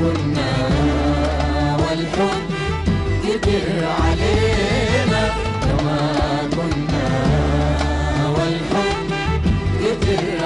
كنا والحب كبر علينا. كما كنا والحب كبر